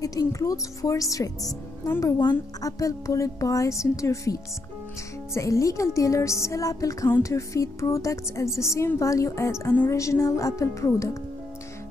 It includes four threats. Number one, Apple bullied by counterfeits. The illegal dealers sell Apple counterfeit products at the same value as an original Apple product.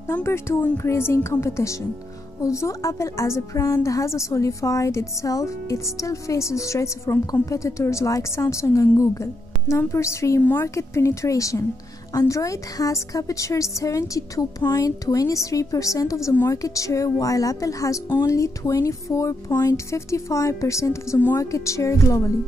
Number two, increasing competition. Although Apple as a brand has solidified itself, it still faces threats from competitors like Samsung and Google. Number 3 Market penetration. Android has captured 72.23% of the market share while Apple has only 24.55% of the market share globally.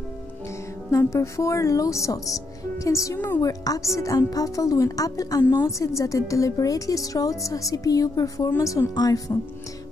Number 4 Lawsuits. Consumers were upset and baffled when Apple announced that it deliberately throws CPU performance on iPhone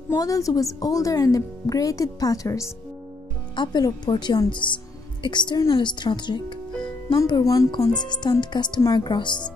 models with older and upgraded patterns. Apple opportunities. External strategic. Number 1 Consistent customer growth.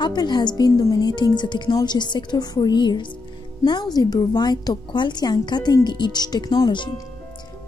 Apple has been dominating the technology sector for years. Now they provide top quality and cutting edge technology.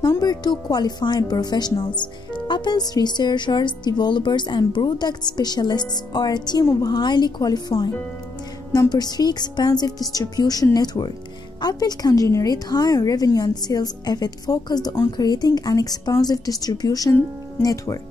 Number 2 Qualified professionals. Apple's researchers, developers, and product specialists are a team of highly qualified. Number 3 Expansive distribution network. Apple can generate higher revenue and sales if it focused on creating an expansive distribution network.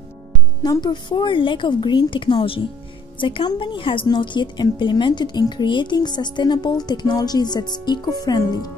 Number 4 Lack of green technology. The company has not yet implemented in creating sustainable technology that's eco-friendly.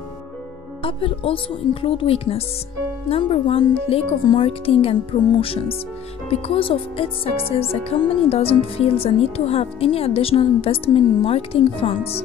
Apple also include weakness. Number 1 Lack of marketing and promotions. Because of its success, the company doesn't feel the need to have any additional investment in marketing funds.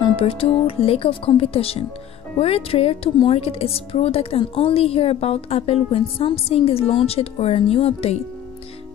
Number 2 Lack of competition. Where it rare to market its product and only hear about Apple when something is launched or a new update.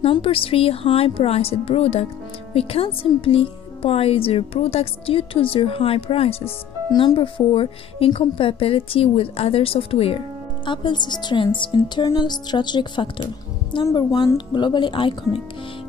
Number 3 High priced product. We can't simply buy their products due to their high prices. Number 4 Incompatibility with other software. Apple's strengths internal strategic factor. Number 1 Globally iconic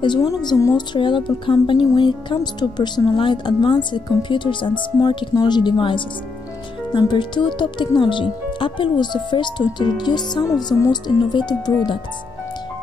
is one of the most reliable company when it comes to personalized advanced computers and smart technology devices. Number 2 Top technology. Apple was the first to introduce some of the most innovative products.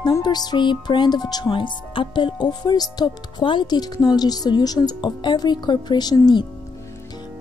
Number 3 Brand of choice. Apple offers top quality technology solutions of every corporation need.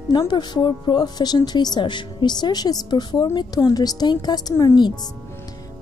Number 4 Pro efficient research. Research is performed to understand customer needs.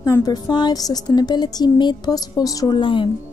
Number 5 Sustainability made possible through Liam.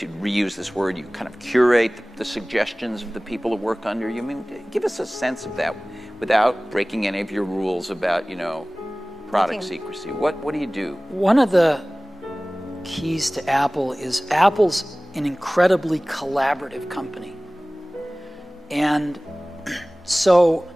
To reuse this word, you kind of curate the suggestions of the people who work under you. I mean, give us a sense of that without breaking any of your rules about, you know, product secrecy. What what do you do? One of the keys to Apple is Apple's an incredibly collaborative company. And so,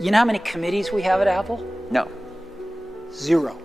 you know how many committees we have at Apple? No, Zero.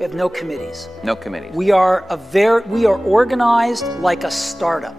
We have no committees. no committees. We are a very we are organized like a startup.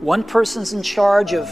One person's in charge of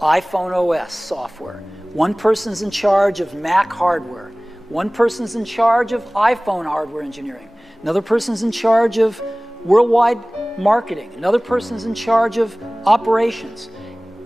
iPhone OS software. One person's in charge of Mac hardware. One person's in charge of iPhone hardware engineering. Another person's in charge of worldwide marketing. Another person's in charge of operations.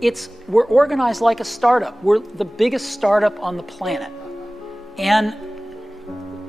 It's we're organized like a startup. We're the biggest startup on the planet. And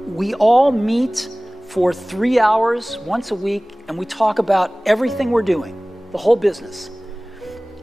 we all meet for three hours once a week and we talk about everything we're doing, the whole business.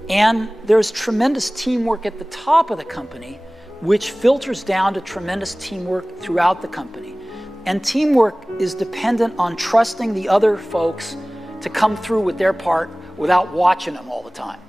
And there's tremendous teamwork at the top of the company, which filters down to tremendous teamwork throughout the company. And teamwork is dependent on trusting the other folks to come through with their part without watching them all the time,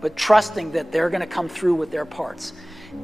but trusting that they're going to come through with their parts.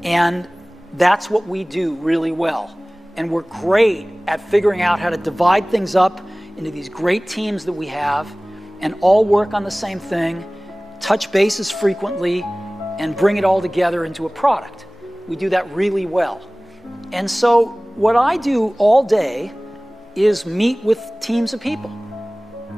And that's what we do really well. And we're great at figuring out how to divide things up into these great teams that we have and all work on the same thing, touch bases frequently, and bring it all together into a product. We do that really well. And so, what I do all day is meet with teams of people.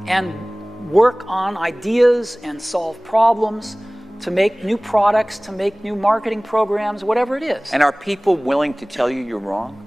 And work on ideas and solve problems, to make new products, to make new marketing programs, whatever it is. And are people willing to tell you you're wrong?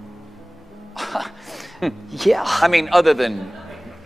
yeah. I mean, other than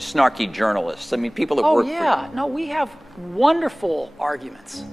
snarky journalists. I mean, people that Oh, work yeah. for you. No, we have wonderful arguments.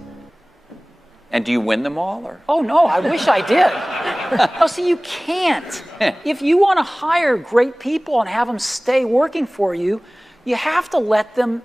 And do you win them all? Or? Oh, no, I wish I did. no, see, you can't. If you want to hire great people and have them stay working for you, you have to let them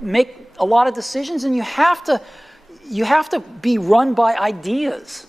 make a lot of decisions and you have to you have to be run by ideas,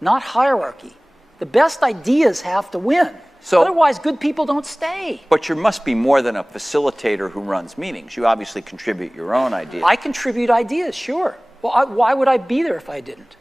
not hierarchy. The best ideas have to win. So- Otherwise, good people don't stay. But you must be more than a facilitator who runs meetings. You obviously contribute your own ideas. I contribute ideas, sure. Well, I, why would I be there if I didn't?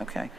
okay.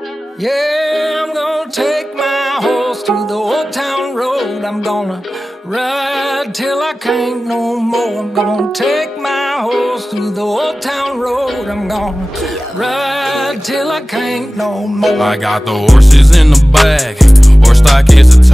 Yeah, I'm gonna take my horse through the old town road. I'm gonna ride till I can't no more. I'm gonna take my horse through the old town road. I'm gonna ride till I can't no more. I got the horses in the bag, horse